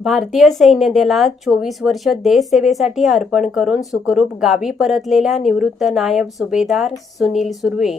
भारतीय सैन्य दलात चोवीस वर्ष देशसेवेसाठी अर्पण करून सुखरूप गावी परतलेल्या निवृत्त नायब सुभेदार सुनील सुर्वे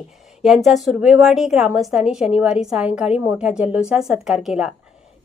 यांचा सुर्वेवाडी ग्रामस्थांनी शनिवारी सायंकाळी मोठ्या जल्लोषात सत्कार केला.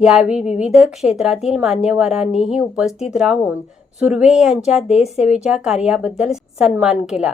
यावेळी विविध क्षेत्रातील मान्यवरांनीही उपस्थित राहून सुर्वे यांच्या देशसेवेच्या कार्याबद्दल सन्मान केला.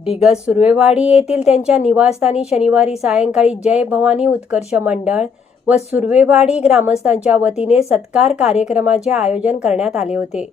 डिगज सुर्वेवाडी येथील त्यांच्या निवासस्थानी शनिवारी सायंकाळी जय भवानी उत्कर्ष मंडळ व सुर्वेवाडी ग्रामस्थांच्या वतीने सत्कार कार्यक्रमाचे आयोजन करण्यात आले होते.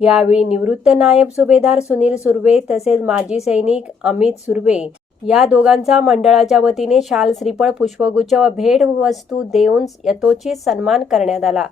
यावेळी निवृत्त नायब सुभेदार सुनील सुर्वे तसेच माजी सैनिक अमित सुर्वे या दोघांचा मंडळाच्या वतीने शाल श्रीफळ पुष्पगुच्छ व भेट वस्तू देऊन यथोचित सन्मान करण्यात आला.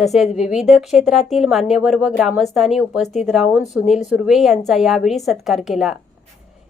तसेच विविध क्षेत्रातील मान्यवर व ग्रामस्थांनी उपस्थित राहून सुनील सुर्वे यांचा यावेळी सत्कार केला.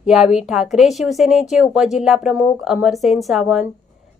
यावेळी ठाकरे शिवसेनेचे उपजिल्हाप्रमुख अमरसेन सावंत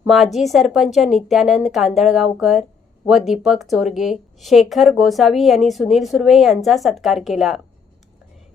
माजी सरपंच नित्यानंद कांदळगावकर व दीपक चोरगे शेखर गोसावी यांनी सुनील सुर्वे यांचा सत्कार केला.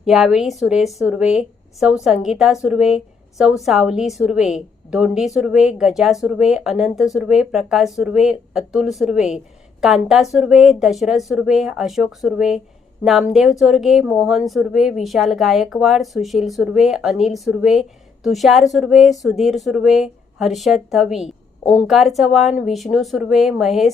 यावेळी सुरेश सुर्वे सौ संगीता सुर्वे सौ सावली सुर्वे धोंडी सुर्वे गजा सुर्वे अनंत सुर्वे प्रकाश सुर्वे अतुल सुर्वे कांता सुर्वे दशरथ सुर्वे अशोक सुर्वे नामदेव चोरगे मोहन सुर्वे विशाल गायकवाड सुशील सुर्वे अनिल सुर्वे तुषार सुर्वे सुधीर सुर्वे हर्षद थवी ओंकार चव्हाण विष्णू सुर्वे महेश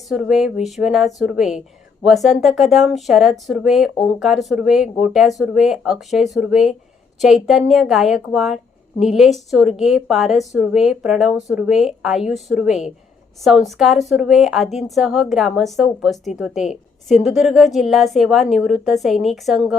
सुर्वे विश्वनाथ सुर्वे वसंत कदम शरद सुर्वे ओंकार सुर्वे गोट्या सुर्वे अक्षय सुर्वे चैतन्य गायकवाड निलेश चोरगे पारस सुर्वे प्रणव सुर्वे आयुष सुर्वे संस्कार सुर्वे आदींसह ग्रामस्थ उपस्थित होते. सिंधुदुर्ग जिल्हा सेवा निवृत्त सैनिक संघ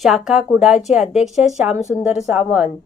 शाखा कुडाळचे अध्यक्ष श्यामसुंदर सावंत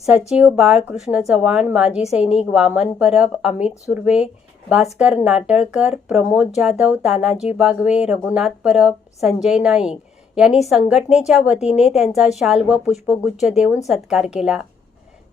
सचिव बाळकृष्ण चव्हाण माजी सैनिक वामन परब अमित सुर्वे भास्कर नाटळकर प्रमोद जाधव तानाजी बागवे रघुनाथ परब संजय नाईक यांनी संघटनेच्या वतीने त्यांचा शाल व पुष्पगुच्छ देऊन सत्कार केला.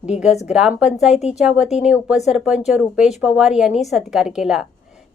दिगज ग्रामपंचायतीच्या वतीने उपसरपंच रुपेश पवार यांनी सत्कार केला.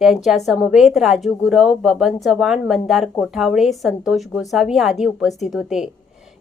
त्यांच्या समवेत राजू गुरव बबन चव्हाण मंदार कोठावळे संतोष गोसावी आदी उपस्थित होते.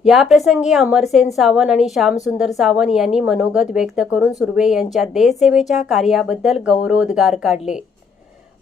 याप्रसंगी अमरसेन सावंत आणि श्यामसुंदर सावंत यांनी मनोगत व्यक्त करून सुर्वे यांच्या देशसेवेच्या कार्याबद्दल गौरवोद्गार काढले.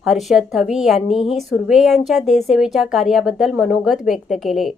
हर्षद थवी यांनीही सुर्वे यांच्या देशसेवेच्या कार्याबद्दल मनोगत व्यक्त केले.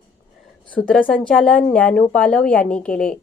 सूत्रसंचालन ज्ञानू पालव यांनी केले.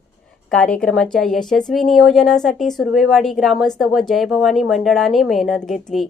कार्यक्रमाच्या यशस्वी नियोजनासाठी सुर्वेवाडी ग्रामस्थ व जय भवानी मंडळाने मेहनत घेतली.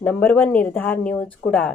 Number one Nirdhar news Kudal.